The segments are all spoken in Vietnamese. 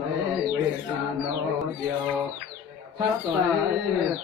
lễ việt nó điều thất tuệ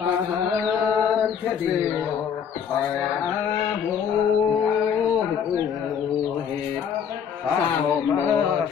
ba hán thiết điều khỏe hô hệ sa hồn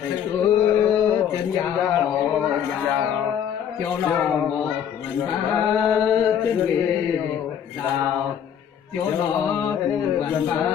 thầy cứ chân giáo giáo cho nó một lần ba chân vị đạo cho nó cùng lần ba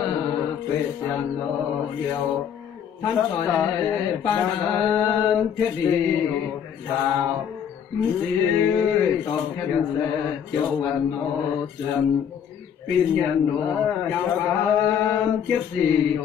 quê điều thân tuệ ba hán thiết điều đạo chỉ trong thiên sẽ cho văn nó chân pin nhân nó cao bán kiếp gì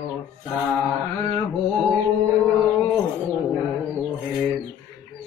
xa hô hên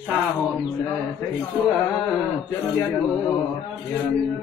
xa hồn sẽ thành chúa chân nhân nó nhân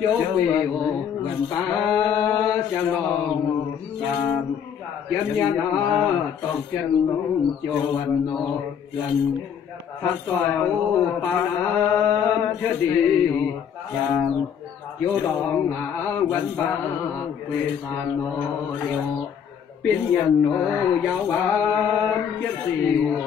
chỗ quỳ hồ gần ba chẳng lòng sàn chân nhân nó tổng chân nó cho văn nó lần phát xoài ô ba đám thiết đi chàng chiếu đòn ngã quanh ba quê sàn nô liều biên nhân nô giáo bán kiếp siêu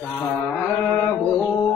xa vô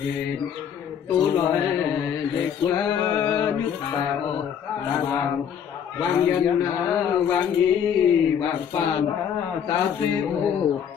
hiền tu loại lệ quá nước tạo là bằng vàng nhân vàng nhi vàng phàm ta siêu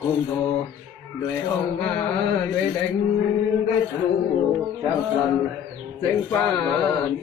cùng đồ. Đuổi ông đuổi đánh cái chủ trong sân sinh pha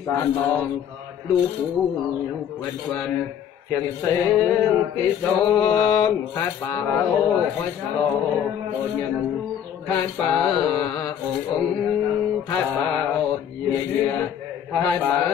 sàn bòn đu phủ quần quần. Thiền sinh kỹ sông thái bảo hoài sầu đồ nhân. Thái bảo ông ông thái bảo nhẹ nhẹ thái bảo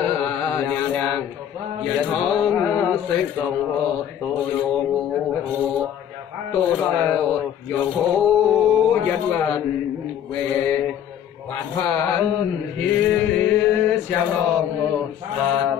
nhàng nhàng giờ thong sinh tổng tổ dùng tô đầu dòng hố dân lần về. Hoàn hoàn hiến xa lòng sàn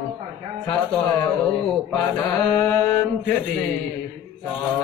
sát tội ba đan thiết đi sò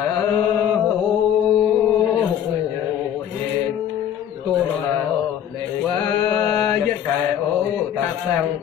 sang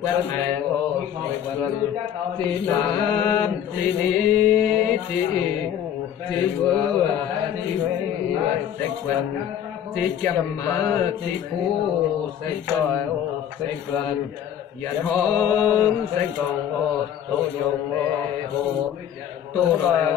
quan mẹ ô quen xin nam xin ni xin chỉ vừa chỉ vừa sẽ quên chỉ chăm mà chỉ phú sẽ trời sẽ quên Dạ dân hôn sẽ còn ô tô dùng hồ. Tô đòi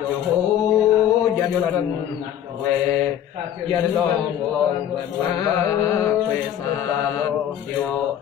dù hô dân lần về. Dân lòng còn về má về xa điều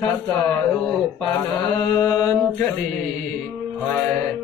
thắt ô pa nan thế đi hoài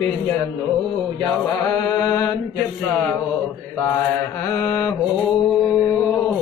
bên nhân ô giáo an kiếp ô tài hô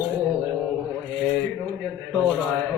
tô lại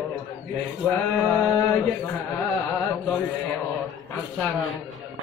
để qua nhất khả tôn nghèo sang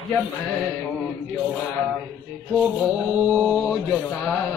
dâm anh diệu vàng phố bố ta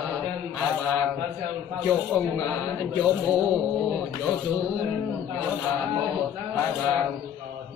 à vàng chỗ ông à chỗ mô chỗ xuống chỗ ta mô à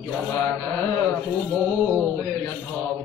chỗ vàng à phố bố nhân hồng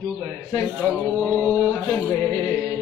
sinh cầu chân về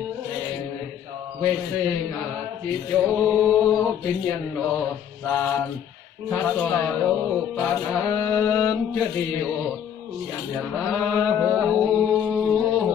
về sinh à chỉ chỗ kinh nhân lo sàn sát tòa ô pa nam chưa điều xiang nhân hô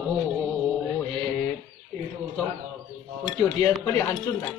hô ê có chủ điện có đi ăn chung đấy